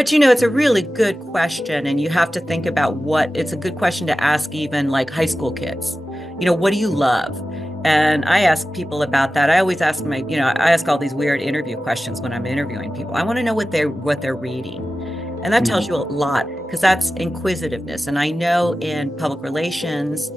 But you know, it's a really good question. And you have to think about what it's a good question to ask, even like high school kids. You know, what do you love? And I ask people about that. I always ask my, you know, I ask all these weird interview questions when I'm interviewing people. I want to know what they're what they're reading. And that tells mm-hmm. you a lot because that's inquisitiveness. And I know in public relations,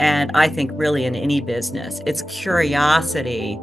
and I think really in any business, it's curiosity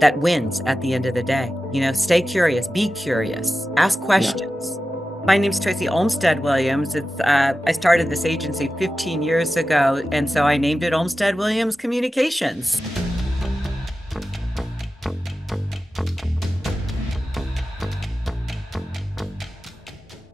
that wins at the end of the day. You know, stay curious, be curious, ask questions. Yeah. name is Tracy Olmstead Williams. It's uh, I started this agency 15 years ago, and so I named it Olmstead Williams Communications.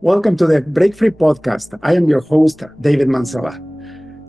Welcome to the Break Free podcast. I am your host, David Mansella.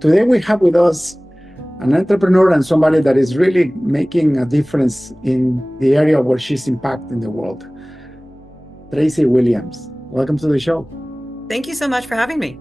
Today we have with us an entrepreneur and somebody that is really making a difference in the area where she's impacting the world. Tracy Williams, welcome to the show. Thank you so much for having me.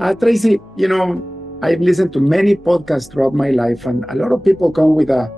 Uh, Tracy, you know, I've listened to many podcasts throughout my life, and a lot of people come with a,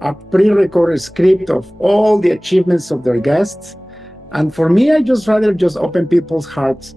a pre recorded script of all the achievements of their guests. And for me, I just rather just open people's hearts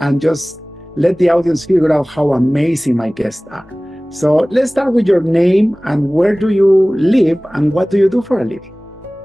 and just let the audience figure out how amazing my guests are. So let's start with your name and where do you live and what do you do for a living?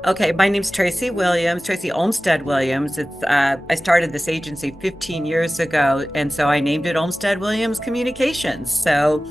Okay, my name's Tracy Williams, Tracy Olmstead Williams. It's uh, I started this agency 15 years ago, and so I named it Olmstead Williams Communications. So,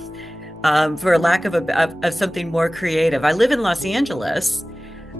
um, for lack of, a, of, of something more creative, I live in Los Angeles,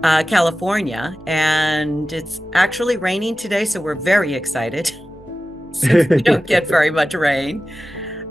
uh, California, and it's actually raining today, so we're very excited. Since we don't get very much rain.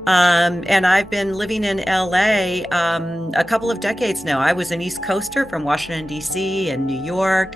Um, and I've been living in LA um, a couple of decades now. I was an East Coaster from Washington, D.C. and New York.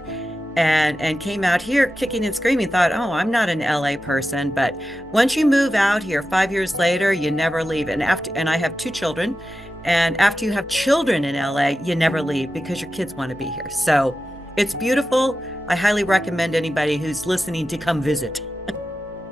And, and came out here kicking and screaming thought oh i'm not an la person but once you move out here five years later you never leave and after and i have two children and after you have children in la you never leave because your kids want to be here so it's beautiful i highly recommend anybody who's listening to come visit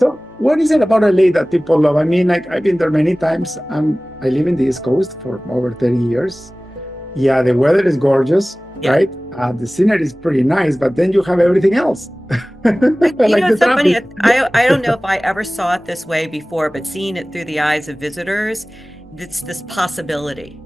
So, what is it about LA that people love? I mean, like I've been there many times. I'm I live in the East Coast for over 30 years. Yeah, the weather is gorgeous, yeah. right? Uh, the scenery is pretty nice, but then you have everything else. like you know, it's so funny. I, I don't know if I ever saw it this way before, but seeing it through the eyes of visitors, it's this possibility.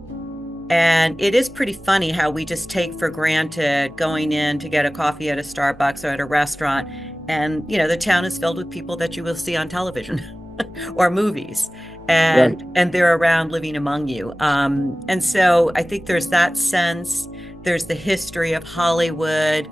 And it is pretty funny how we just take for granted going in to get a coffee at a Starbucks or at a restaurant and you know the town is filled with people that you will see on television or movies. And right. and they're around living among you. Um, and so i think there's that sense. There's the history of hollywood.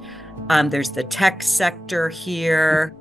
Um, there's the tech sector here.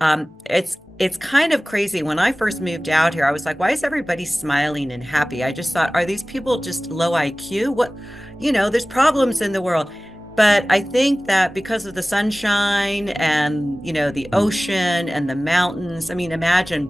Um, it's it's kind of crazy. When i first moved out here i was like why is everybody smiling and happy? I just thought are these people just low iq what you know there's problems in the world but i think that because of the sunshine and you know the ocean and the mountains i mean imagine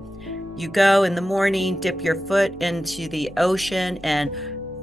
you go in the morning dip your foot into the ocean and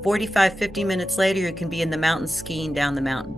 45 50 minutes later you can be in the mountains skiing down the mountain.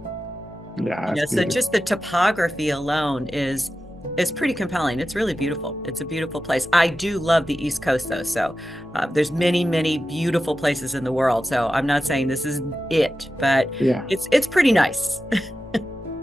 Yeah you know, so just the topography alone is is pretty compelling. It's really beautiful. It's a beautiful place. I do love the East Coast though. So uh, there's many, many beautiful places in the world. So I'm not saying this is it, but yeah, it's it's pretty nice.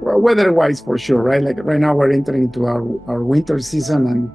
well, weather-wise, for sure, right? Like right now, we're entering into our our winter season, and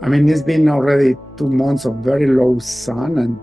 I mean, it's been already two months of very low sun, and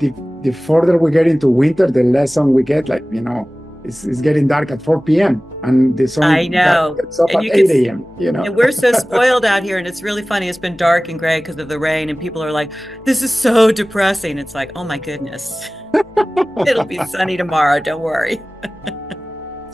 the the further we get into winter, the less sun we get. Like you know, it's, it's getting dark at 4 p.m. and the sun I know. gets up and at 8 a.m. You know, and we're so spoiled out here, and it's really funny. It's been dark and gray because of the rain, and people are like, "This is so depressing." It's like, oh my goodness, it'll be sunny tomorrow. Don't worry.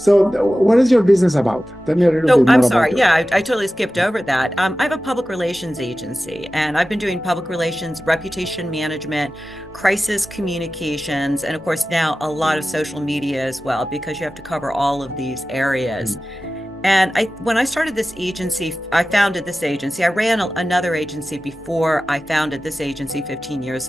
So, what is your business about? Tell me a little so, bit I'm sorry. Yeah, I, I, totally skipped over that. Um, I have a public relations agency, and I've been doing public relations, reputation management, crisis communications, and of course now a lot of social media as well, because you have to cover all of these areas. Mm-hmm. And I, when I started this agency, I founded this agency. I ran a, another agency before I founded this agency 15 years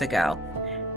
ago,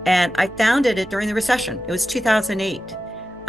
and I founded it during the recession. It was 2008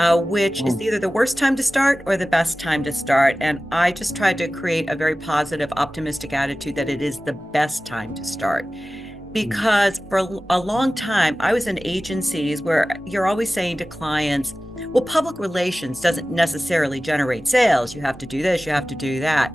uh, which is mm. either the worst time to start or the best time to start. And I just tried to create a very positive, optimistic attitude that it is the best time to start. Mm. Because for a long time, I was in agencies where you're always saying to clients, well, public relations doesn't necessarily generate sales. You have to do this, you have to do that.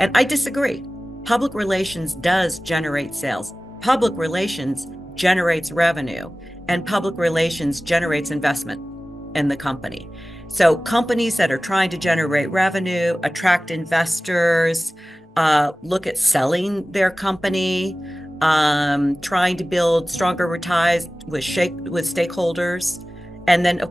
And I disagree. public relations does generate sales. Public relations generates revenue, and public relations generates investment in the company. So, companies that are trying to generate revenue, attract investors, uh, look at selling their company, um, trying to build stronger ties with shake with stakeholders, and then of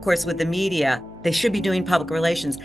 course with the media, they should be doing public relations.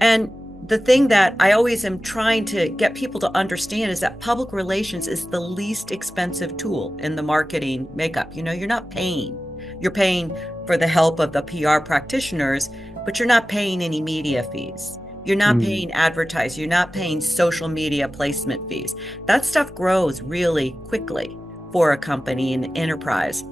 And the thing that I always am trying to get people to understand is that public relations is the least expensive tool in the marketing makeup. You know, you're not paying. You're paying for the help of the PR practitioners, but you're not paying any media fees. You're not mm. paying advertise. You're not paying social media placement fees. That stuff grows really quickly for a company and enterprise.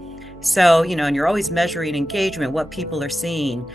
So, you know, and you're always measuring engagement, what people are seeing.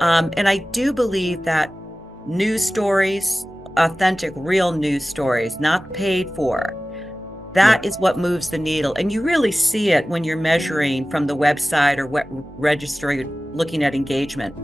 Um, and I do believe that news stories, authentic, real news stories, not paid for, that yeah. is what moves the needle. And you really see it when you're measuring from the website or what registry looking at engagement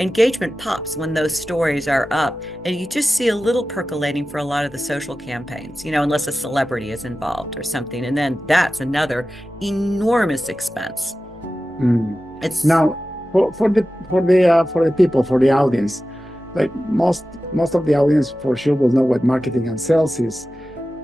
engagement pops when those stories are up and you just see a little percolating for a lot of the social campaigns you know unless a celebrity is involved or something and then that's another enormous expense mm. it's now for, for the for the uh, for the people for the audience like most most of the audience for sure will know what marketing and sales is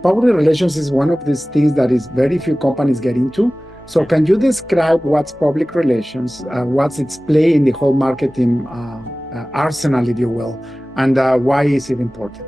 public relations is one of these things that is very few companies get into so, can you describe what's public relations, uh, what's its play in the whole marketing uh, uh, arsenal, if you will, and uh, why is it important?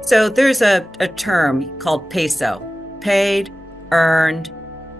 So, there's a, a term called PESO paid, earned,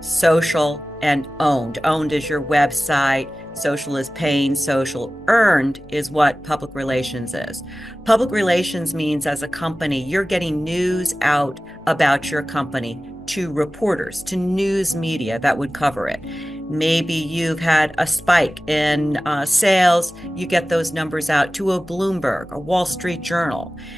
social, and owned. Owned is your website, social is paying social, earned is what public relations is. Public relations means as a company, you're getting news out about your company to reporters, to news media that would cover it. Maybe you've had a spike in uh, sales, you get those numbers out to a Bloomberg, a Wall Street Journal,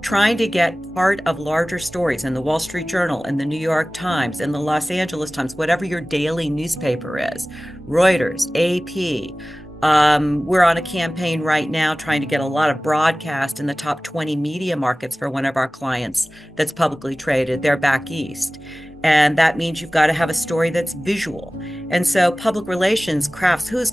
trying to get part of larger stories in the Wall Street Journal, in the New York Times, in the Los Angeles Times, whatever your daily newspaper is, Reuters, AP. Um, we're on a campaign right now trying to get a lot of broadcast in the top 20 media markets for one of our clients that's publicly traded. They're back east. And that means you've got to have a story that's visual. And so, public relations crafts who's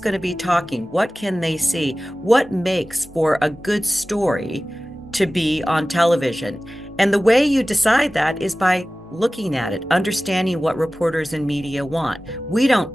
going to be talking, what can they see, what makes for a good story to be on television. And the way you decide that is by looking at it, understanding what reporters and media want. We don't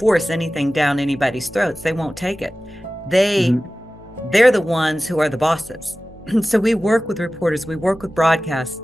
force anything down anybody's throats, they won't take it. They mm-hmm. they're the ones who are the bosses. so we work with reporters, we work with broadcasts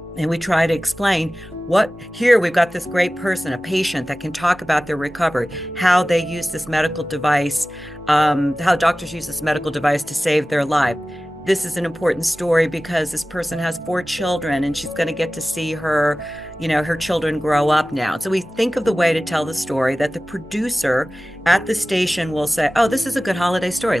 and we try to explain what here we've got this great person a patient that can talk about their recovery how they use this medical device um, how doctors use this medical device to save their life. This is an important story because this person has four children and she's going to get to see her you know her children grow up now. So we think of the way to tell the story that the producer at the station will say oh this is a good holiday story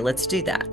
let's do that.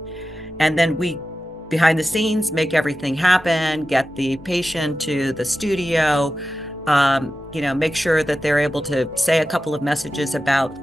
And then we behind the scenes, make everything happen, get the patient to the studio, um, you know, make sure that they're able to say a couple of messages about,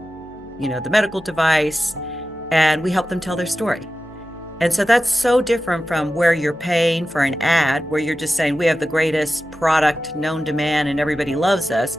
you know, the medical device, and we help them tell their story. And so that's so different from where you're paying for an ad, where you're just saying, we have the greatest product known to man and everybody loves us.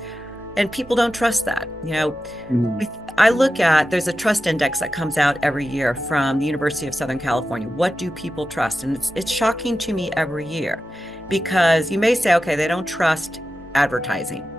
And people don't trust that. You know, mm. I look at there's a trust index that comes out every year from the University of Southern California. What do people trust? And it's, it's shocking to me every year because you may say, okay, they don't trust advertising.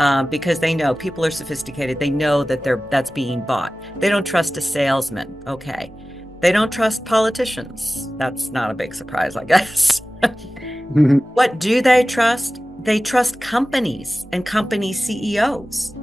Um, because they know people are sophisticated. They know that they're that's being bought. They don't trust a salesman. Okay, they don't trust politicians. That's not a big surprise, I guess. mm-hmm. What do they trust? They trust companies and company CEOs.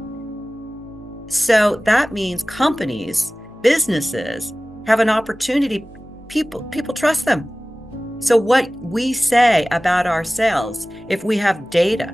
So that means companies, businesses have an opportunity. People people trust them. So what we say about ourselves, if we have data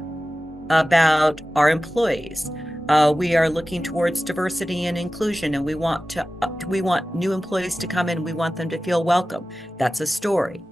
about our employees, uh, we are looking towards diversity and inclusion, and we want to uh, we want new employees to come in. We want them to feel welcome. That's a story.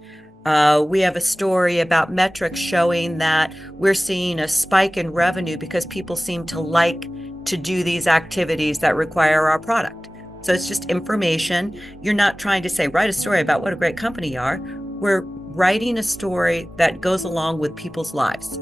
Uh, we have a story about metrics showing that we're seeing a spike in revenue because people seem to like to do these activities that require our product. So it's just information. You're not trying to say, write a story about what a great company you are. We're writing a story that goes along with people's lives.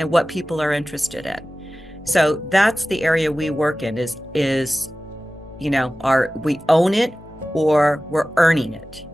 And what people are interested in. So that's the area we work in is is you know, our we own it or we're earning it.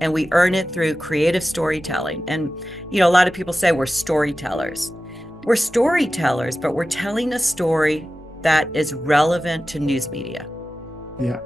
And we earn it through creative storytelling. And you know, a lot of people say we're storytellers. We're storytellers, but we're telling a story that is relevant to news media. Yeah.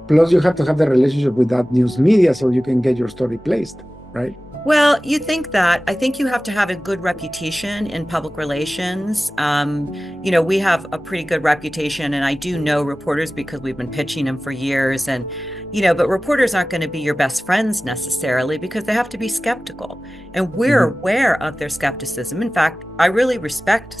Plus you have to have the relationship with that news media so you can get your story placed, right? Well, you think that. I think you have to have a good reputation in public relations. Um, you know, we have a pretty good reputation, and I do know reporters because we've been pitching them for years. And, you know, but reporters aren't going to be your best friends necessarily because they have to be skeptical. And we're mm-hmm. aware of their skepticism. In fact, I really respect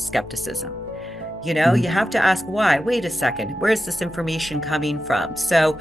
skepticism. You know, mm-hmm. you have to ask why. Wait a second, where's this information coming from? So,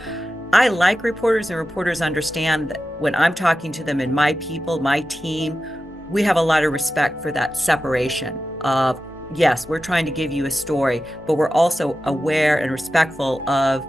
I like reporters, and reporters understand that when I'm talking to them and my people, my team, we have a lot of respect for that separation of, yes, we're trying to give you a story, but we're also aware and respectful of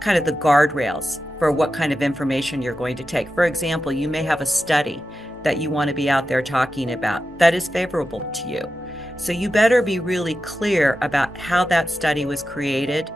kind of the guardrails for what kind of information you're going to take. For example, you may have a study that you want to be out there talking about that is favorable to you. So you better be really clear about how that study was created,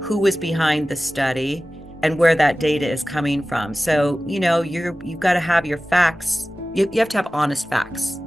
who was behind the study, and where that data is coming from. So, you know, you're you've got to have your facts. You, you have to have honest facts.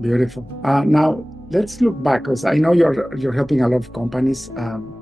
Beautiful. Uh, now let's look back because I know you're you're helping a lot of companies, um,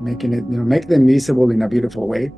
making it you know make them visible in a beautiful way.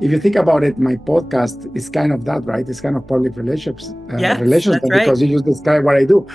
If you think about it, my podcast is kind of that, right? It's kind of public relationships, uh, yes, relations right. because you just describe what I do.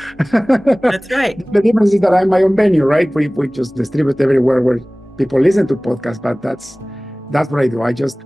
that's right. the difference is that I'm my own venue, right? We we just distribute everywhere where people listen to podcasts, but that's that's what I do. I just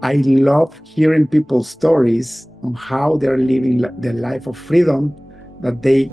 I love hearing people's stories on how they're living the life of freedom that they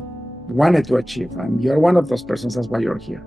wanted to achieve. And you're one of those persons. That's why you're here.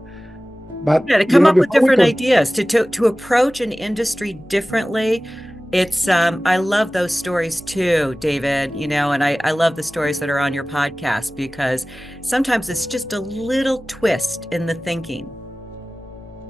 But yeah, to come you know, up with different ideas, to, to to approach an industry differently. It's um I love those stories too, David, you know, and I, I love the stories that are on your podcast because sometimes it's just a little twist in the thinking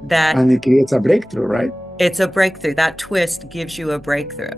that and it creates a breakthrough right? It's a breakthrough. That twist gives you a breakthrough.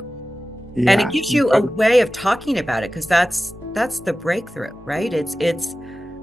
Yeah. and it gives you a way of talking about it because that's that's the breakthrough right? It's it's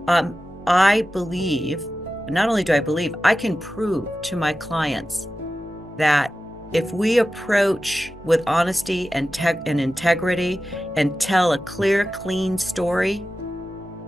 um i believe not only do i believe i can prove to my clients that if we approach with honesty and, te- and integrity and tell a clear clean story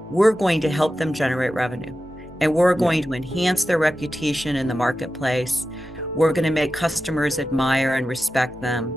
we're going to help them generate revenue and we're going to enhance their reputation in the marketplace. We're going to make customers admire and respect them.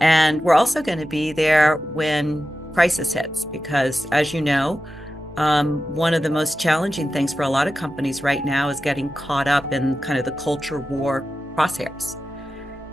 And we're also going to be there when crisis hits, because as you know, um, one of the most challenging things for a lot of companies right now is getting caught up in kind of the culture war crosshairs.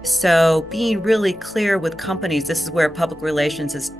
So, being really clear with companies, this is where public relations is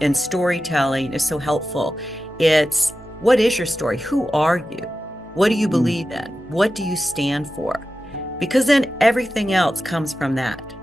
and storytelling is so helpful. It's what is your story? Who are you? What do you hmm. believe in? What do you stand for? Because then everything else comes from that.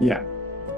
Yeah.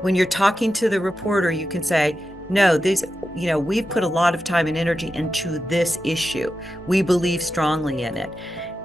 When you're talking to the reporter, you can say, no, this, you know, we've put a lot of time and energy into this issue. We believe strongly in it.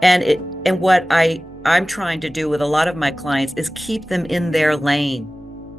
And it and what I I'm trying to do with a lot of my clients is keep them in their lane.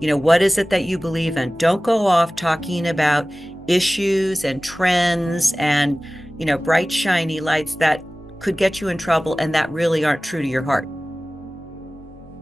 You know, what is it that you believe in? Don't go off talking about issues and trends and, you know, bright shiny lights that could get you in trouble and that really aren't true to your heart.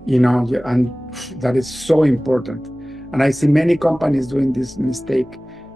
You know, and that is so important. And I see many companies doing this mistake.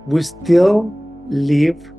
We still live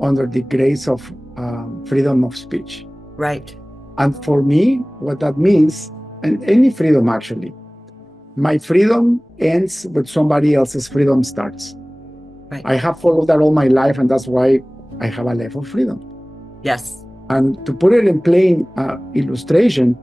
under the grace of um, freedom of speech. Right. And for me, what that means, and any freedom actually, my freedom ends with somebody else's freedom starts. Right. I have followed that all my life, and that's why I have a life of freedom. Yes. And to put it in plain uh, illustration,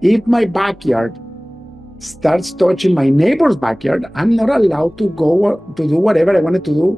if my backyard starts touching my neighbor's backyard, I'm not allowed to go to do whatever I wanted to do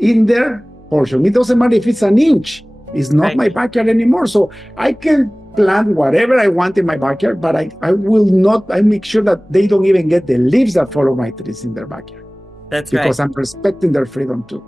in their portion. It doesn't matter if it's an inch, it's not right. my backyard anymore. So I can plant whatever I want in my backyard, but I, I will not, I make sure that they don't even get the leaves that follow my trees in their backyard. That's right. because right. I'm respecting their freedom too.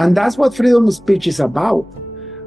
And that's what freedom of speech is about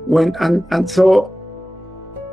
when and and so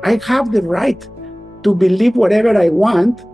i have the right to believe whatever i want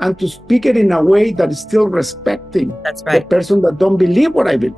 and to speak it in a way that is still respecting That's right. the person that don't believe what i believe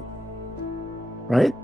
right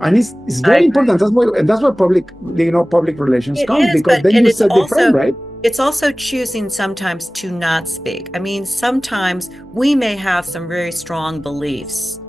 and it's, it's very important. That's why and that's why public you know public relations It comes is, because then you set the frame, right? it's also choosing sometimes to not speak. I mean, sometimes we may have some very strong beliefs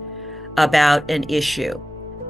about an issue,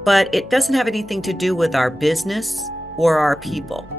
but it doesn't have anything to do with our business or our people.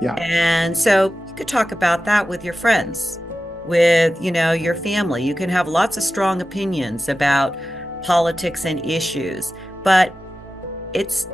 Yeah. And so you could talk about that with your friends, with, you know, your family. You can have lots of strong opinions about politics and issues, but it's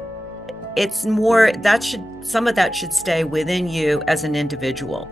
it's more that should some of that should stay within you as an individual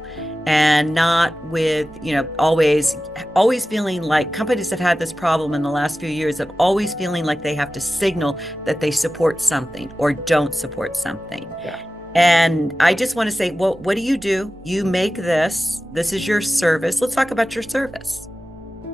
and not with you know always always feeling like companies have had this problem in the last few years of always feeling like they have to signal that they support something or don't support something Yeah. and i just want to say well what do you do you make this this is your service let's talk about your service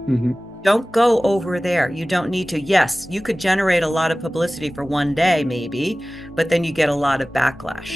Mhm. don't go over there. You don't need to. Yes, you could generate a lot of publicity for one day, maybe, but then you get a lot of backlash.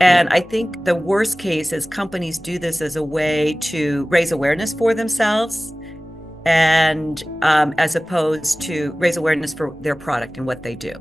And I think the worst case is companies do this as a way to raise awareness for themselves and um, as opposed to raise awareness for their product and what they do.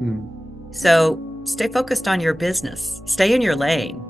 Mm. So stay focused on your business, stay in your lane.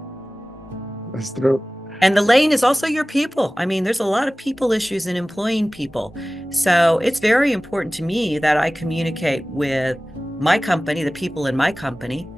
That's true. And the lane is also your people. I mean, there's a lot of people issues in employing people. So it's very important to me that I communicate with my company, the people in my company,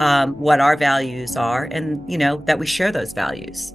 um, what our values are, and you know that we share those values,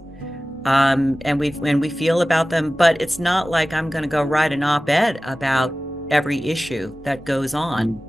um, and we and we feel about them. But it's not like I'm going to go write an op-ed about every issue that goes on,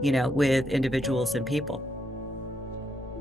you know, with individuals and people.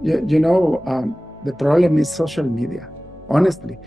You, you know, um, the problem is social media, honestly.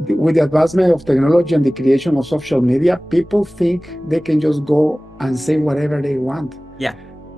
With the advancement of technology and the creation of social media, people think they can just go and say whatever they want. Yeah.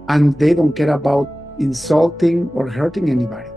And they don't care about insulting or hurting anybody.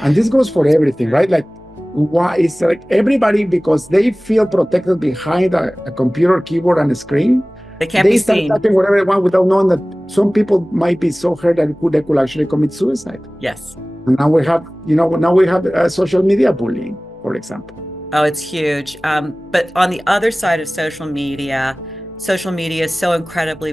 And this goes for everything, right? Like, why it's like everybody, because they feel protected behind a, a computer keyboard and a screen, They can't they be start seen. typing whatever they want without knowing that some people might be so hurt that could, they could actually commit suicide. Yes. And now we have, you know, now we have uh, social media bullying, for example. Oh, it's huge. Um, but on the other side of social media, social media is so incredibly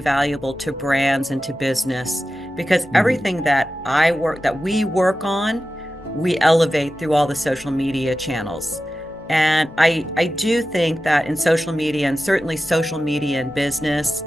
valuable to brands and to business because Mhm. everything that I work, that we work on, we elevate through all the social media channels. And I, I do think that in social media and certainly social media in business,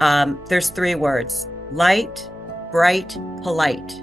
um, there's three words: light, bright, polite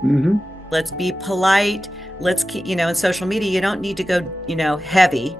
hmm let's be polite let's keep you know in social media you don't need to go you know heavy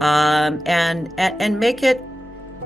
um and and, and make it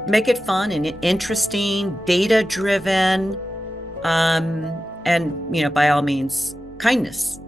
make it fun and interesting data driven um and you know by all means kindness.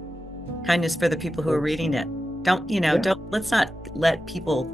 Kindness for the people who are reading it. Don't you know Yeah. don't let's not let people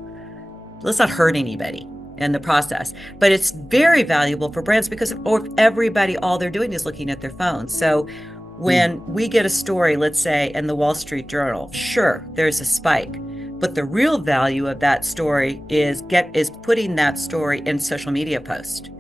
let's not hurt anybody in the process. But it's very valuable for brands because if, or if everybody all they're doing is looking at their phones. So when we get a story let's say in the wall street journal sure there's a spike. But the real value of that story is get is putting that story in social media post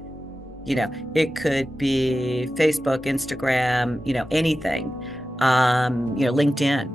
you know it could be facebook instagram you know anything um you know linkedin.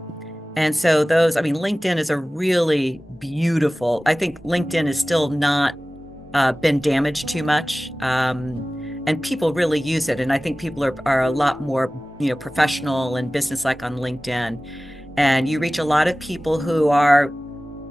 And so those i mean linkedin is a really beautiful i think linkedin is still not uh, been damaged too much um, and people really use it. And i think people are, are a lot more you know professional and business like on linkedin. And you reach a lot of people who are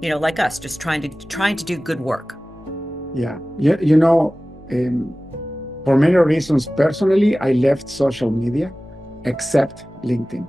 you know like us just trying to trying to do good work. Yeah. You, you know, um, for many reasons, personally, I left social media except LinkedIn.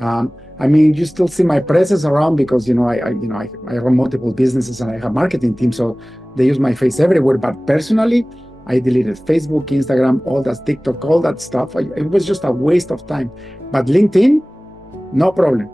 Um, I mean, you still see my presence around because you know I, I you know I, I run multiple businesses and I have marketing teams, so they use my face everywhere. But personally, I deleted Facebook, Instagram, all that TikTok, all that stuff. I, it was just a waste of time. But LinkedIn, no problem.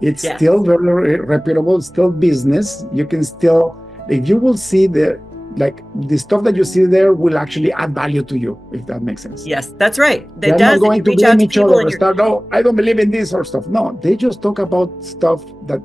It's Yeah. still very reputable, still business. You can still, if you will see the like the stuff that you see there will actually add value to you, if that makes sense. yes that's right They're not going to blame to each other and start, oh, I don't believe in this or stuff. No, they just talk about stuff that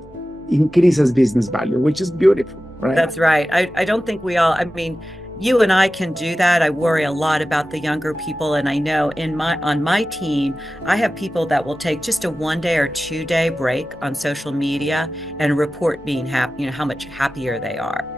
increases business value, which is beautiful, right? That's right. I, I don't think we all, I mean, you and I can do that. I worry a lot about the younger people. And I know in my on my team, I have people that will take just a one day or two day break on social media and report being happy, you know, how much happier they are.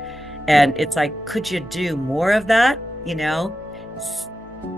And it's like, could you do more of that? You know,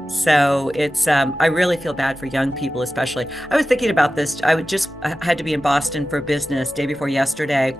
So it's um, I really feel bad for young people, especially. I was thinking about this. I would just I had to be in Boston for business day before yesterday,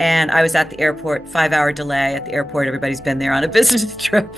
and I was at the airport. Five hour delay at the airport. Everybody's been there on a business trip,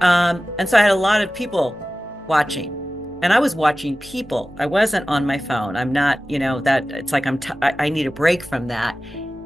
um, and so I had a lot of people watching, and I was watching people. I wasn't on my phone. I'm not, you know, that it's like I'm. T- I, I need a break from that,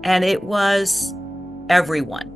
and it was everyone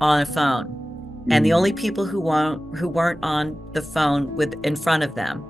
on a phone and the mm. only people who weren't who weren't on the phone with in front of them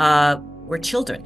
uh, were children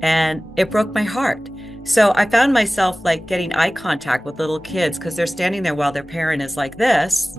and it broke my heart so i found myself like getting eye contact with little kids because they're standing there while their parent is like this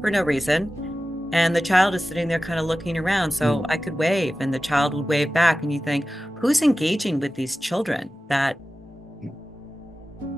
for no reason and the child is sitting there kind of looking around so mm. i could wave and the child would wave back and you think who's engaging with these children that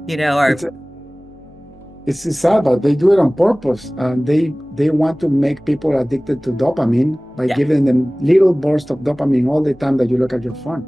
you know are it's sad, but they do it on purpose. And they they want to make people addicted to dopamine by yeah. giving them little bursts of dopamine all the time that you look at your phone.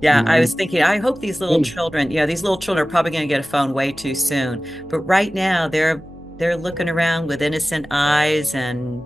Yeah? I was thinking, I hope these little children, yeah, these little children are probably going to get a phone way too soon. But right now, they're they're looking around with innocent eyes, and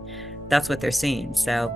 that's what they're seeing. So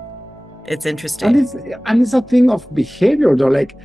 it's interesting. And it's and it's a thing of behavior, though. Like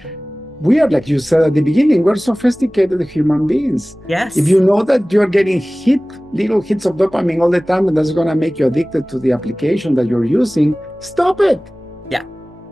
we are, like you said at the beginning, we're sophisticated human beings. Yes. If you know that you're getting hit, little hits of dopamine all the time, and that's going to make you addicted to the application that you're using, stop it. Yeah.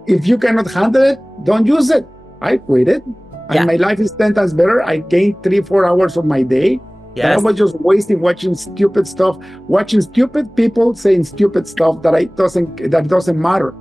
If you cannot handle it, don't use it. I quit it. Yeah. And my life is 10 times better. I gained three, four hours of my day. Yes. I was just wasting watching stupid stuff, watching stupid people saying stupid stuff that I doesn't that doesn't matter.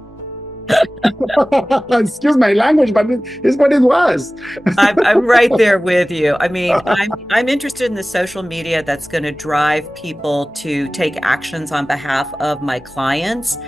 Excuse my language, but it's what it was. I'm, I'm, right there with you. I mean, I'm I'm interested in the social media that's going to drive people to take actions on behalf of my clients,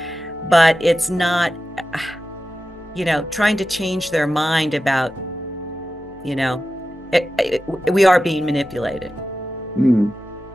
but it's not, you know, trying to change their mind about, you know, it, it, we are being manipulated. Mm.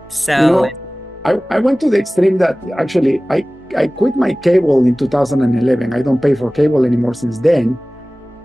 So. You know, I, I went to the extreme that actually I I quit my cable in 2011. I don't pay for cable anymore since then.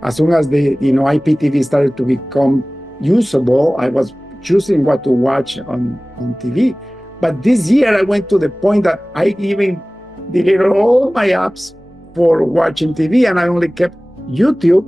As soon as the you know IPTV started to become usable, I was choosing what to watch on, on TV. But this year I went to the point that I even deleted all my apps for watching TV and I only kept YouTube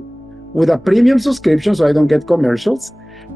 with a premium subscription so I don't get commercials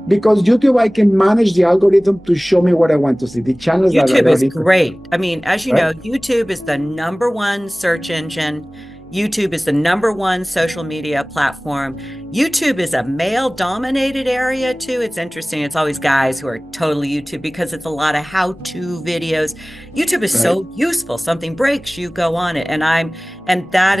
because YouTube, I can manage the algorithm to show me what I want to see. The channels YouTube is great. I mean, as you right? know, YouTube is the number one search engine. YouTube is the number one social media platform. YouTube is a male dominated area too. It's interesting. It's always guys who are totally YouTube because it's a lot of how to videos. YouTube is right. so useful. Something breaks, you go on it. And I'm, and that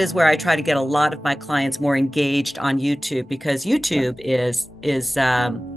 is where I try to get a lot of my clients more engaged on YouTube because YouTube is, is, um,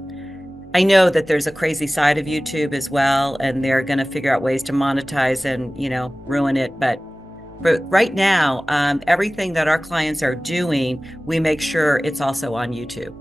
I know that there's a crazy side of YouTube as well, and they're going to figure out ways to monetize and you know ruin it. But but right now, um, everything that our clients are doing, we make sure it's also on YouTube.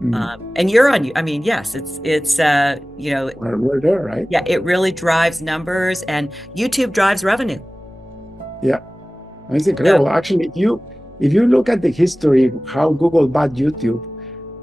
Mm-hmm. Um, and you're on. You I mean, yes, it's it's uh, you know we're, we're there, right? Yeah, it really drives numbers, and YouTube drives revenue. Yeah, it's incredible. Actually, if you if you look at the history how Google bought YouTube,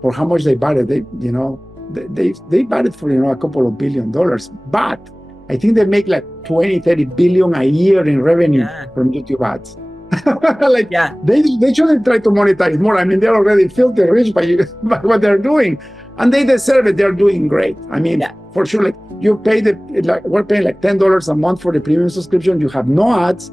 or how much they bought it, they you know they they bought it for you know a couple of billion dollars but i think they make like 20 30 billion a year in revenue yeah. from youtube ads. Like yeah. they they shouldn't try to monetize more. I mean they're already filthy rich by, by what they're doing and they deserve it. They're doing great. I mean yeah. for sure like you pay the like we're paying like $10 a month for the premium subscription. You have no ads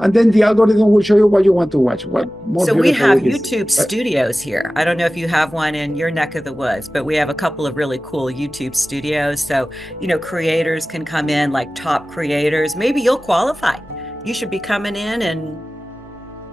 and then the algorithm will show you what you want to watch. What so we have YouTube studios here. I don't know if you have one in your neck of the woods, but we have a couple of really cool YouTube studios. So you know, creators can come in like top creators. Maybe you'll qualify. You should be coming in and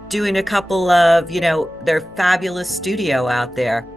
doing a couple of you know their fabulous studio out there.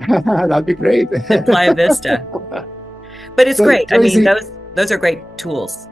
That'd be great. Playa Vista. But it's so, great. I mean, those those are great tools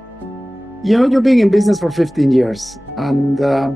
you know, you've been in business for 15 years, and uh,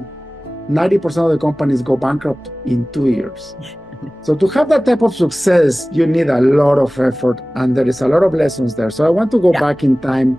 90% of the companies go bankrupt in two years. so to have that type of success, you need a lot of effort, and there is a lot of lessons there. So I want to go yeah. back in time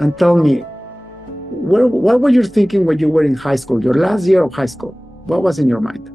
and tell me, where, what were you thinking when you were in high school, your last year of high school? What was in your mind?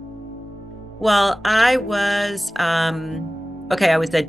Well, I was um, okay. I was a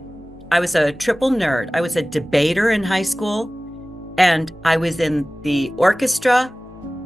I was a triple nerd. I was a debater in high school and I was in the orchestra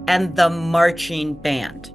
and the marching band.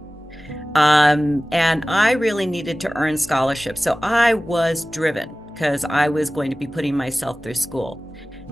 Um, and I really needed to earn scholarships. So I was driven because I was going to be putting myself through school.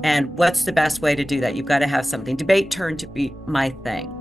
And what's the best way to do that? You've got to have something. Debate turned to be my thing.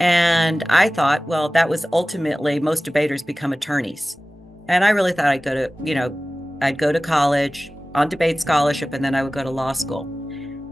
And I thought, well, that was ultimately most debaters become attorneys. And I really thought I'd go to, you know, I'd go to college on debate scholarship and then I would go to law school.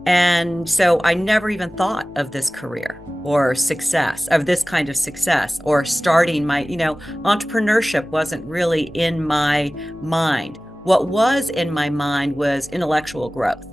And so I never even thought of this career or success, of this kind of success, or starting my, you know, entrepreneurship wasn't really in my mind. What was in my mind was intellectual growth.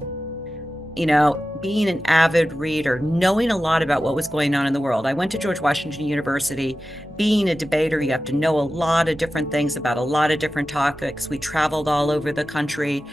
You know, being an avid reader, knowing a lot about what was going on in the world. I went to George Washington University. Being a debater, you have to know a lot of different things about a lot of different topics. We traveled all over the country.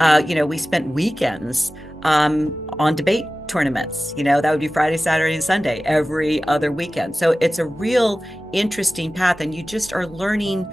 Uh, you know, we spent weekends um, on debate tournaments. You know, that would be Friday, Saturday, and Sunday every other weekend. So it's a real interesting path, and you just are learning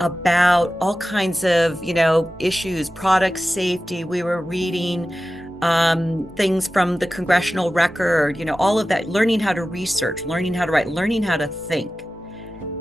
about all kinds of, you know, issues, product safety. We were reading um, things from the congressional record, you know, all of that, learning how to research, learning how to write, learning how to think.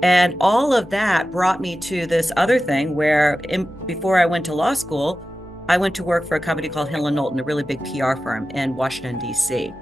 And all of that brought me to this other thing where, in, before I went to law school, I went to work for a company called Hill and Knowlton, a really big PR firm in Washington, D.C.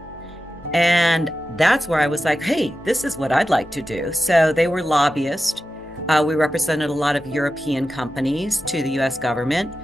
And that's where I was like, hey, this is what I'd like to do. So they were lobbyists. Uh, we represented a lot of European companies to the US government.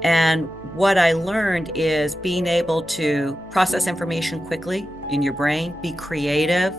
And what I learned is being able to process information quickly in your brain, be creative,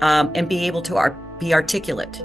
um, and be able to ar- be articulate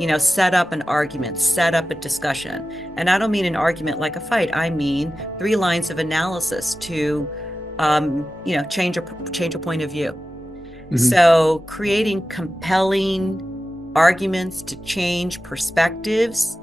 you know, set up an argument, set up a discussion. And I don't mean an argument like a fight. I mean three lines of analysis to, um, you know, change a change a point of view. Mm-hmm. So creating compelling arguments to change perspectives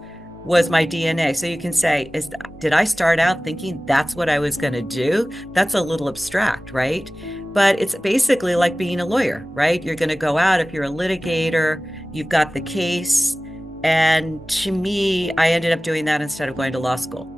was my DNA. So you can say, is did I start out thinking that's what I was going to do? That's a little abstract, right? But it's basically like being a lawyer, right? You're going to go out if you're a litigator, you've got the case. And to me, I ended up doing that instead of going to law school.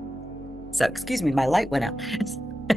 So, excuse me, my light went out.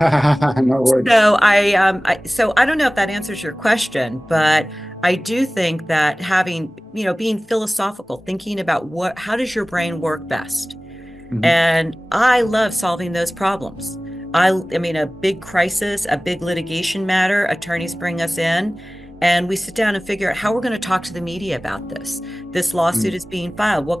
no worries. So I, um, I, so I don't know if that answers your question, but I do think that having, you know, being philosophical, thinking about what, how does your brain work best, mm-hmm. and I love solving those problems. I, I mean, a big crisis, a big litigation matter, attorneys bring us in and we sit down and figure out how we're going to talk to the media about this. This lawsuit mm. is being filed. What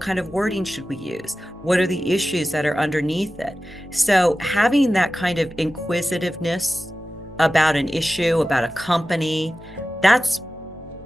kind of wording should we use? What are the issues that are underneath it? So, having that kind of inquisitiveness about an issue, about a company, that's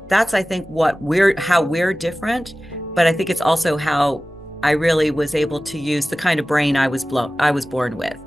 that's I think what we're how we're different, but I think it's also how I really was able to use the kind of brain I was blown I was born with.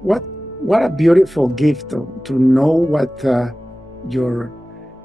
What what a beautiful gift to, to know what uh, your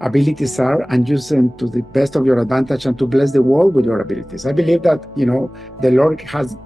abilities are and use them to the best of your advantage and to bless the world with your abilities. I believe that, you know, the Lord has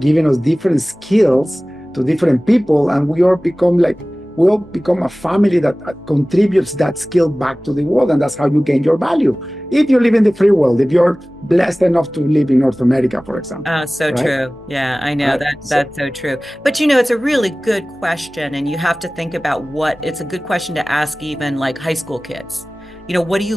given us different skills to different people and we all become like we all become a family that uh, contributes that skill back to the world and that's how you gain your value if you live in the free world if you're blessed enough to live in north america for example oh so right? true yeah i know uh, that that's so, so true but you know it's a really good question and you have to think about what it's a good question to ask even like high school kids you know, what do you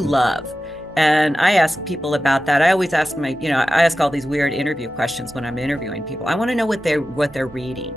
love? And I ask people about that. I always ask my, you know, I ask all these weird interview questions when I'm interviewing people. I want to know what they're what they're reading.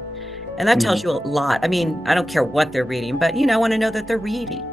And that tells you a lot. I mean, I don't care what they're reading, but you know, I want to know that they're reading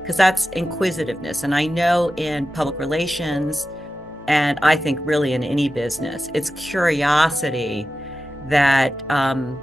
because that's inquisitiveness. And I know in public relations and I think really in any business, it's curiosity that um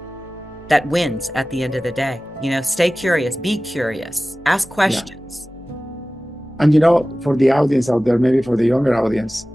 that wins at the end of the day. You know, stay curious, be curious, ask questions. Yeah and you know, for the audience out there, maybe for the younger audience,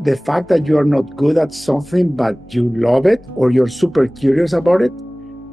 the fact that you are not good at something, but you love it or you're super curious about it,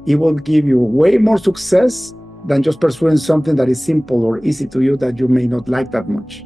it will give you way more success than just pursuing something that is simple or easy to you that you may not like that much.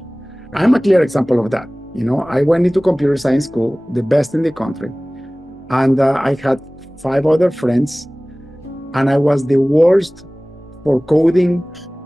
I'm a clear example of that. You know, I went into computer science school, the best in the country, and uh, I had five other friends, and I was the worst for coding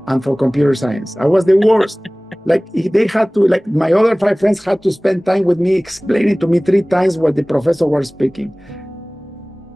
and for computer science. I was the worst. like they had to, like my other five friends had to spend time with me explaining to me three times what the professor was speaking.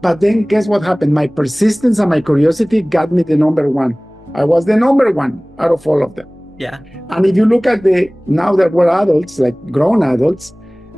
But then guess what happened? My persistence and my curiosity got me the number one. I was the number one out of all of them. Yeah. And if you look at the now that we're adults, like grown adults,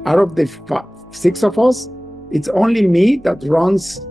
out of the five, six of us, it's only me that runs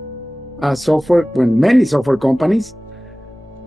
uh, software when many software companies.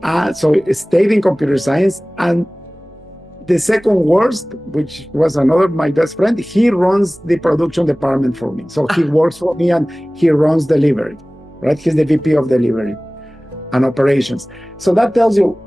Uh, so it stayed in computer science. And the second worst, which was another my best friend, he runs the production department for me. So he ah. works for me and he runs delivery, right? He's the VP of delivery and operations. So that tells you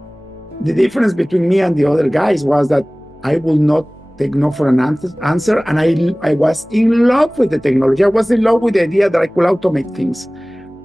the difference between me and the other guys was that I will not take no for an answer. And I, I was in love with the technology. I was in love with the idea that I could automate things.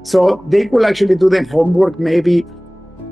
So they could actually do the homework maybe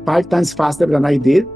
five times faster than I did.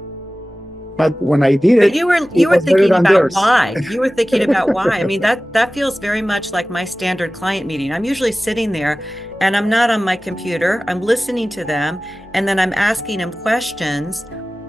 But when I did it, you were you were thinking about theirs. why. You were thinking about why. I mean that that feels very much like my standard client meeting. I'm usually sitting there and I'm not on my computer. I'm listening to them and then I'm asking them questions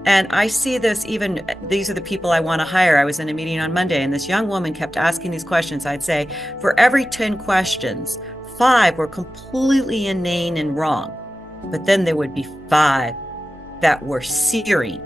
and I see this even, these are the people I want to hire. I was in a meeting on Monday and this young woman kept asking these questions. I'd say, for every 10 questions, five were completely inane and wrong. But then there would be five that were searing.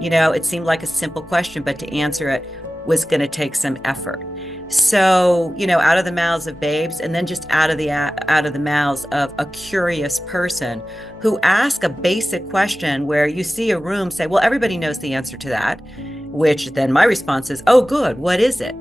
You know, it seemed like a simple question, but to answer it was going to take some effort. So, you know, out of the mouths of babes and then just out of the out of the mouths of a curious person who ask a basic question where you see a room say, "Well, everybody knows the answer to that." Which then my response is, "Oh, good. What is it?"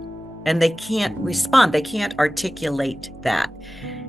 And they can't respond. They can't articulate that.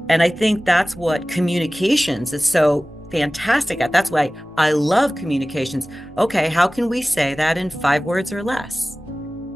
And I think that's what communications is so fantastic at. That's why I love communications. Okay, how can we say that in 5 words or less?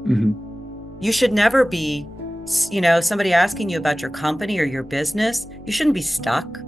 Mm-hmm. You should never be you know, somebody asking you about your company or your business, you shouldn't be stuck.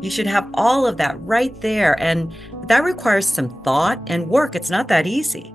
You should have all of that right there. And that requires some thought and work. It's not that easy.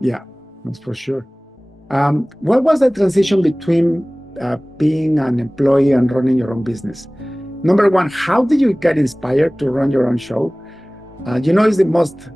Yeah, that's for sure. Um, what was the transition between uh, being an employee and running your own business? Number one, how did you get inspired to run your own show? Uh, you know, it's the most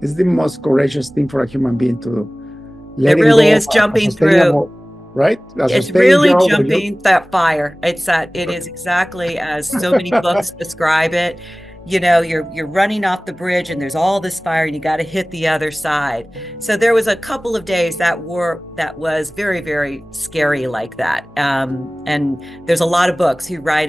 it's the most courageous thing for a human being to do. It really is jumping through right? As it's really jumping that fire. It's that it is exactly as so many books describe it. You know, you're you're running off the bridge and there's all this fire and you got to hit the other side. So there was a couple of days that were that was very very scary like that. Um, and there's a lot of books who write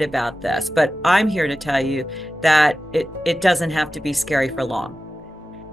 about this, but I'm here to tell you that it it doesn't have to be scary for long.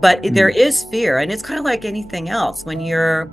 But mm. there is fear, and it's kind of like anything else when you're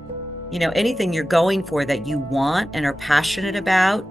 you know anything you're going for that you want and are passionate about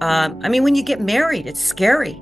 um, i mean when you get married it's scary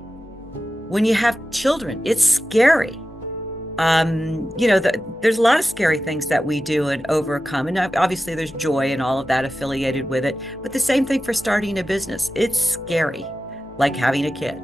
when you have children it's scary um, you know the, there's a lot of scary things that we do and overcome and obviously there's joy and all of that affiliated with it but the same thing for starting a business it's scary like having a kid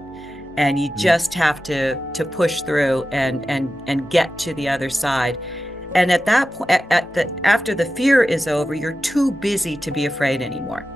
and you mm. just have to to push through and and and get to the other side and at that point, at, at the after the fear is over, you're too busy to be afraid anymore,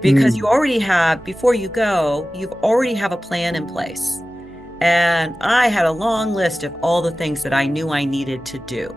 because mm. you already have before you go, you've already have a plan in place. And I had a long list of all the things that I knew I needed to do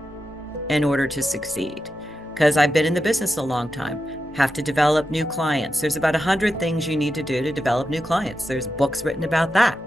in order to succeed. Because I've been in the business a long time, have to develop new clients. There's about 100 things you need to do to develop new clients. There's books written about that.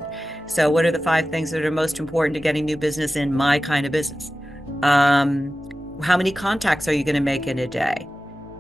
So, what are the five things that are most important to getting new business in my kind of business? Um, how many contacts are you going to make in a day?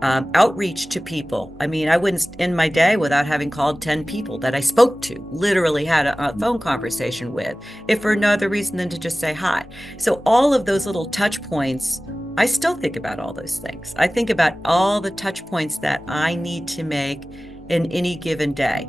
Um, outreach to people. I mean, I wouldn't end my day without having called 10 people that I spoke to, literally had a, a, phone conversation with, if for no other reason than to just say hi. So, all of those little touch points, I still think about all those things. I think about all the touch points that I need to make in any given day.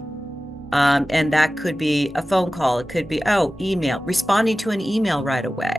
Um, and that could be a phone call, it could be, oh, email, responding to an email right away.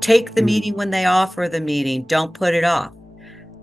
Take the mm meeting when they offer the meeting, don't put it off.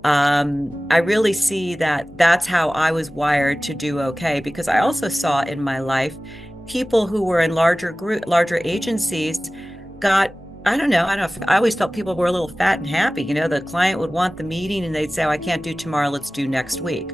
Um, I really see that that's how I was wired to do okay because I also saw in my life people who were in larger group, larger agencies got I don't know. I don't know. I always felt people were a little fat and happy. You know, the client would want the meeting and they'd say, oh, I can't do tomorrow. Let's do next week.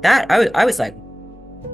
That I was, I was like,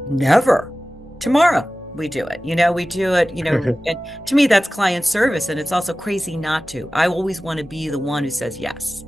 never tomorrow we do it you know we do it you know and to me that's client service and it's also crazy not to i always want to be the one who says yes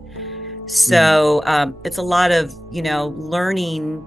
so mm. um, it's a lot of you know learning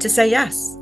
to say yes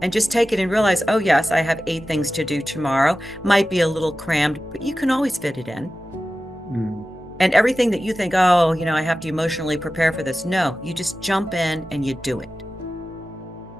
and just take it and realize oh yes i have eight things to do tomorrow might be a little crammed but you can always fit it in mm. And everything that you think, oh, you know, I have to emotionally prepare for this. No, you just jump in and you do it.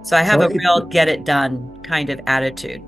So I have well, a real it, get it done kind of attitude.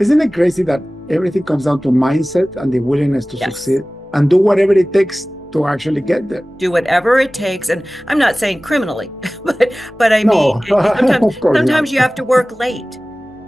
Isn't it crazy that everything comes down to mindset and the willingness to yes. succeed and do whatever it takes to actually get there. Do whatever it takes, and I'm not saying criminally, but but I mean no, sometimes, sometimes you have to work late.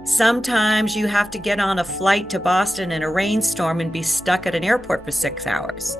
Sometimes you have to get on a flight to Boston in a rainstorm and be stuck at an airport for six hours.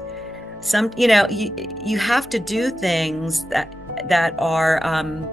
Some, you know, you you have to do things that that are um,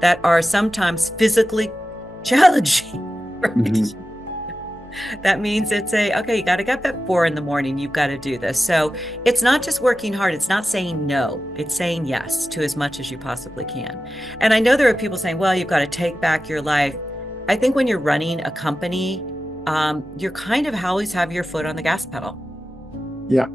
that are sometimes physically challenging. Right? Mm-hmm that means it's a okay you got to get up at four in the morning you've got to do this. So it's not just working hard it's not saying no it's saying yes to as much as you possibly can. And i know there are people saying well you've got to take back your life. I think when you're running a company um, you're kind of always have your foot on the gas pedal. Yeah.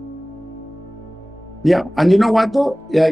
Yeah and you know what though? Yeah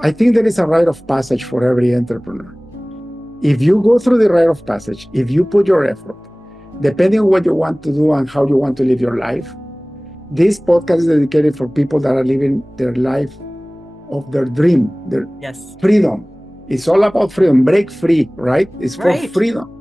i think there is a rite of passage for every entrepreneur. If you go through the rite of passage if you put your effort depending on what you want to do and how you want to live your life. This podcast is dedicated for people that are living their life of their dream, their yes. freedom. It's all about freedom. Break free, right? It's for right. freedom.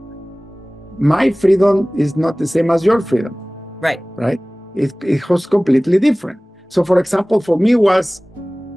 My freedom is not the same as your freedom. Right. Right? It, it was completely different. So, for example, for me was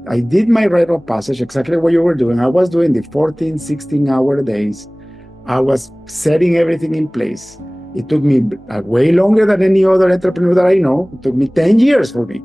I did my rite of passage, exactly what you were doing. I was doing the 14, 16 hour days. I was setting everything in place. It took me way longer than any other entrepreneur that I know. It took me 10 years for me.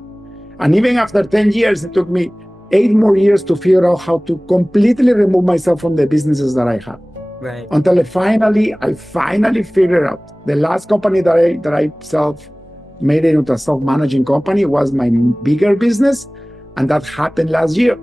And even after 10 years, it took me eight more years to figure out how to completely remove myself from the businesses that I have. Right. Until I finally, I finally figured out the last company that I that I self made it into a self-managing company was my bigger business. And that happened last year.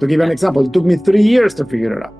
To give an example, it took me three years to figure it out.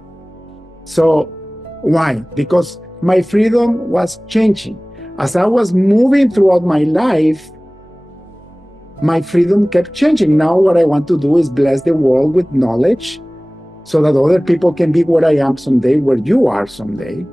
So why? Because my freedom was changing. As I was moving throughout my life, my freedom kept changing. Now, what I want to do is bless the world with knowledge so that other people can be where I am someday, where you are someday.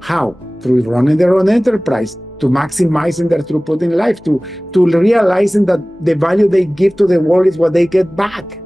How? Through running their own enterprise, to maximizing their throughput in life, to, to realizing that the value they give to the world is what they get back.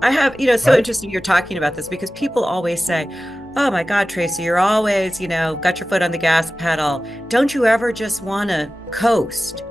I have, you know, so right? interesting you're talking about this because people always say, oh my God, Tracy, you're always, you know, got your foot on the gas pedal. Don't you ever just want to coast?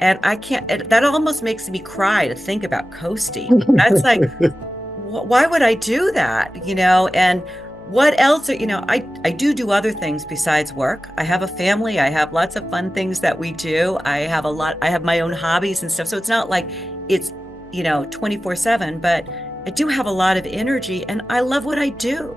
And I can't, that almost makes me cry to think about coasting. That's like, why would I do that? You know, and what else are, you know, I, I do do other things besides work. I have a family. I have lots of fun things that we do. I have a lot, I have my own hobbies and stuff. So it's not like it's, you know, 24 seven, but I do have a lot of energy and I love what I do.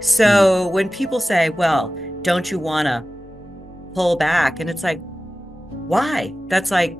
So mm when people say, well, don't you want to pull back? And it's like, why? That's like,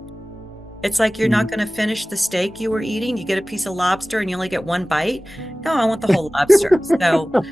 it's like you're mm not going to finish the steak you were eating. You get a piece of lobster and you only get one bite. No, I want the whole lobster. So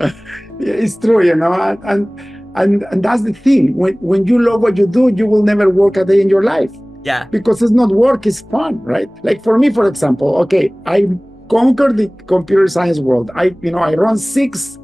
yeah, it's true, you know, and, and and that's the thing. When when you love what you do, you will never work a day in your life. Yeah. Because it's not work, it's fun, right? Like for me, for example, okay, I conquer the computer science world. I, you know, I run six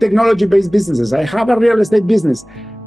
technology-based businesses. I have a real estate business.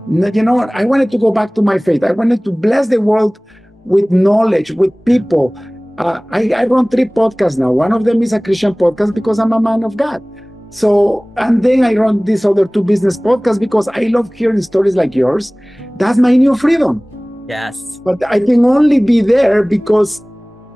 You know? I wanted to go back to my faith. I wanted to bless the world with knowledge, with people. Uh, I, I run three podcasts now. One of them is a Christian podcast because I'm a man of God. So, and then I run these other two business podcasts because I love hearing stories like yours. That's my new freedom. Yes. But I can only be there because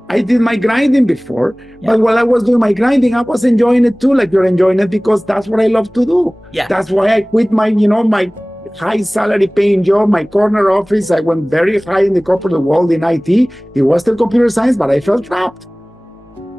I did my grinding before, yeah. but while I was doing my grinding, I was enjoying it too, like you're enjoying it because that's what I love to do. Yeah. That's why I quit my, you know, my high salary paying job, my corner office. I went very high in the corporate world in IT. It was still computer science, but I felt trapped.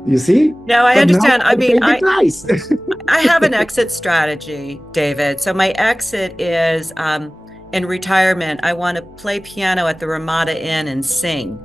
You see? No, I but understand. I mean, I. I have an exit strategy, David. So my exit is um, in retirement. I want to play piano at the Ramada Inn and sing.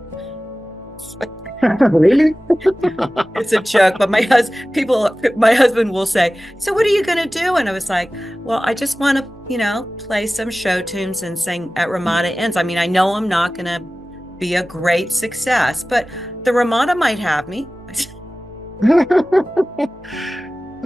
really? it's a joke, but my husband, people, my husband will say, "So what are you going to do?" And I was like, "Well, I just want to, you know, play some show tunes and sing at Ramada Inns. I mean, I know I'm not going to be a great success, but the Ramada might have me."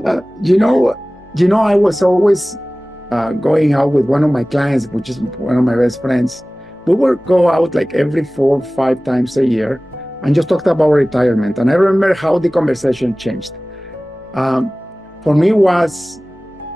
uh, you know, you know, I was always uh, going out with one of my clients, which is one of my best friends we would go out like every four, or five times a year and just talked about retirement. And I remember how the conversation changed. Um, for me was,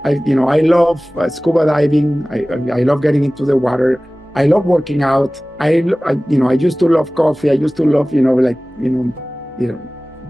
I you know I love uh, scuba diving. I, I love getting into the water. I love working out. I, I, you know I used to love coffee. I used to love you know like you know you know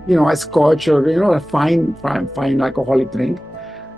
you know a scotch or you know a fine fine fine alcoholic drink.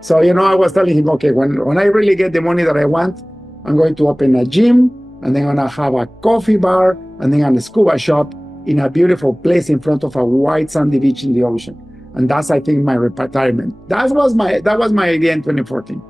So you know I was telling him okay when when I really get the money that I want, I'm going to open a gym and then I'm gonna have a coffee bar and then a scuba shop in a beautiful place in front of a white sandy beach in the ocean. And that's I think my retirement. That was my that was my idea in 2014.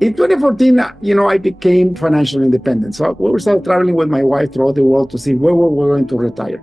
In 2014, uh, you know, I became financially independent. So we were still traveling with my wife throughout the world to see where we were going to retire.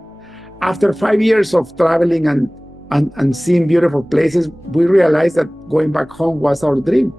After five years of traveling and, and, and seeing beautiful places, we realized that going back home was our dream.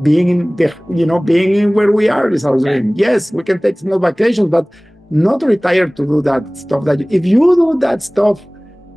Being in the you know being in where we are is our dream. Yes we can take small vacations but not retire to do that stuff that if you do that stuff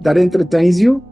that entertains you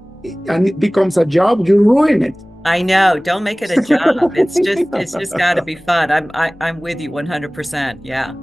and it becomes a job you ruin it. I know. Don't make it a job. It's just it's just got to be fun. I'm I, am i am with you 100% yeah.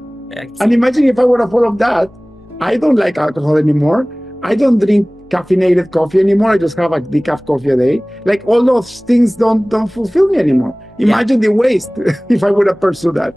And imagine if i were to follow that i don't like alcohol anymore i don't drink caffeinated coffee anymore. I just have a decaf coffee a day. Like all those things don't don't fulfill me anymore. Imagine yeah. the waste if I would have pursued that.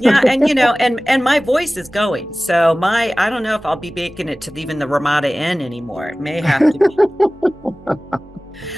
yeah, and you know, and and my voice is going. So my I don't know if I'll be making it to even the Ramada Inn anymore. It may have to be.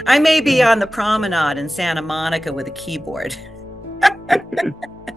I may be on the promenade in Santa Monica with a keyboard.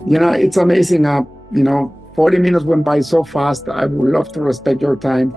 you know, it's amazing. Uh, you know, 40 minutes went by so fast. I would love to respect your time.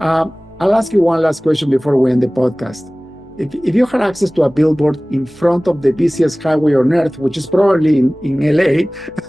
Um, I'll ask you one last question before we end the podcast. If, if you had access to a billboard in front of the busiest highway on earth, which is probably in, in LA,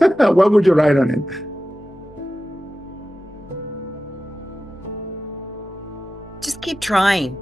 what would you write on it? Just keep trying.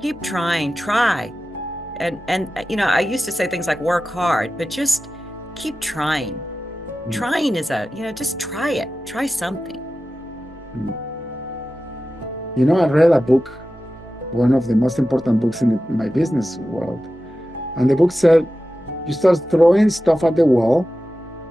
Keep trying. Try. And and you know, I used to say things like work hard, but just keep trying. Mm. Trying is a, you know, just try it. Try something. Mm. You know, I read a book, one of the most important books in, in my business world. And the book said, you start throwing stuff at the wall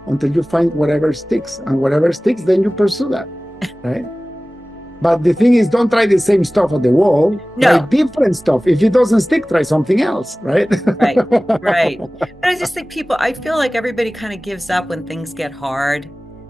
until you find whatever sticks. And whatever sticks, then you pursue that. Right? But the thing is, don't try the same stuff at the wall. No. Try different stuff. If it doesn't stick, try something else, right? right, right. But I just think people, I feel like everybody kind of gives up when things get hard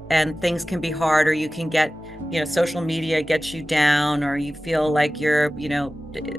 and things can be hard or you can get you know social media gets you down or you feel like you're you know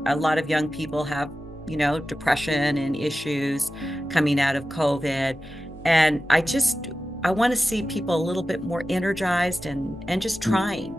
a lot of young people have you know depression and issues coming out of covid and i just i want to see people a little bit more energized and and just mm. trying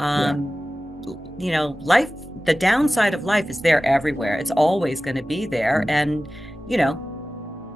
um yeah. you know life the downside of life is there everywhere it's always going to be there mm. and you know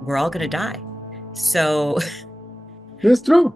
we're all going to die so it's true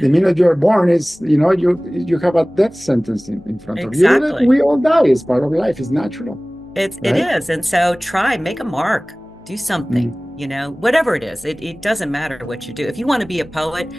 the minute you're born is you know you you have a death sentence in, in front exactly. of you we all die. It's part of life. It's natural. It's right? it is. And so try make a mark. Do something mm. you know whatever it is. It, it doesn't matter what you do. If you want to be a poet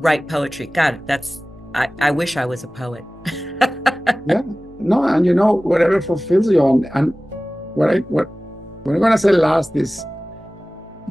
write poetry. God that's i i wish i was a poet. Yeah. No and you know whatever fulfills you and, and what i what what i'm going to say last is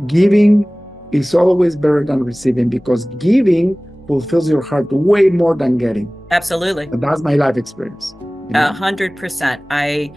giving is always better than receiving because giving fulfills your heart way more than getting. Absolutely. And that's my life experience. A hundred percent. I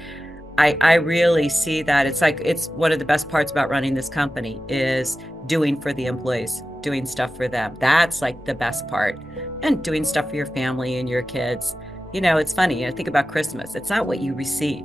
I I really see that. It's like it's one of the best parts about running this company is doing for the employees, doing stuff for them. That's like the best part. And doing stuff for your family and your kids. You know, it's funny. I think about Christmas. It's not what you receive.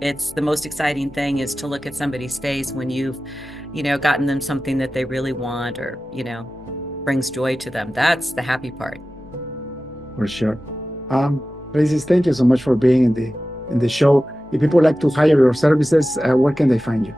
It's the most exciting thing is to look at somebody's face when you've, you know, gotten them something that they really want or, you know, brings joy to them. That's the happy part. For sure. Um, Francis, thank you so much for being in the in the show. If people like to hire your services, uh, where can they find you?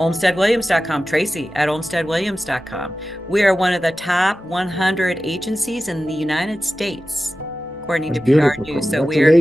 OlmsteadWilliams.com, Tracy at OlmsteadWilliams.com. We are one of the top 100 agencies in the United States, according That's to PR News. So we're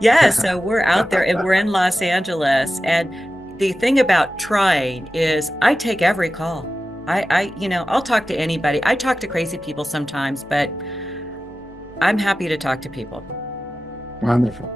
yeah, so we're out there and we're in Los Angeles. And the thing about trying is I take every call. I, I, you know, I'll talk to anybody. I talk to crazy people sometimes, but I'm happy to talk to people. Wonderful.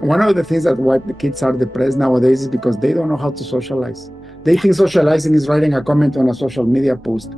One of the things that why the kids are depressed nowadays is because they don't know how to socialize. They think socializing is writing a comment on a social media post.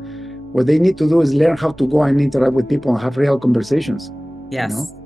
What they need to do is learn how to go and interact with people and have real conversations. Yes. You know?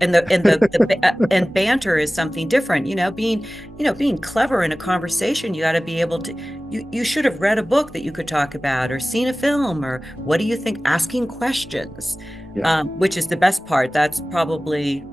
And the and the, the uh, and banter is something different you know being you know being clever in a conversation you got to be able to you you should have read a book that you could talk about or seen a film or what do you think asking questions yeah. um, which is the best part. That's probably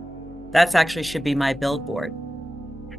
that's actually should be my billboard.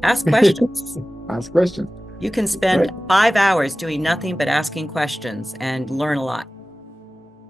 Ask questions. Ask questions. You can spend right. five hours doing nothing but asking questions and learn a lot.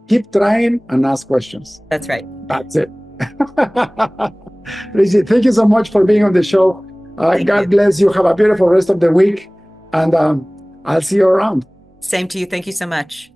Keep trying and ask questions. That's right. That's it Tracy, thank you so much for being on the show. Uh, God you. bless you. Have a beautiful rest of the week. And um, I'll see you around. Same to you. Thank you so much.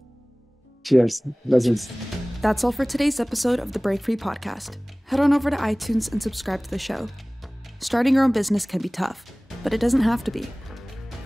Cheers. Blessings. That's all for today's episode of the Break Free Podcast. Head on over to iTunes and subscribe to the show. Starting your own business can be tough, but it doesn't have to be.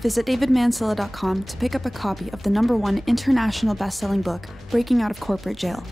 Visit davidmansilla.com to pick up a copy of the number one international best-selling book, Breaking Out of Corporate Jail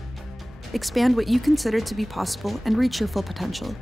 expand what you consider to be possible, and reach your full potential.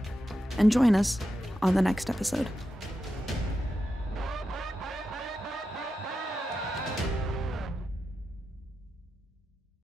And join us on the next episode.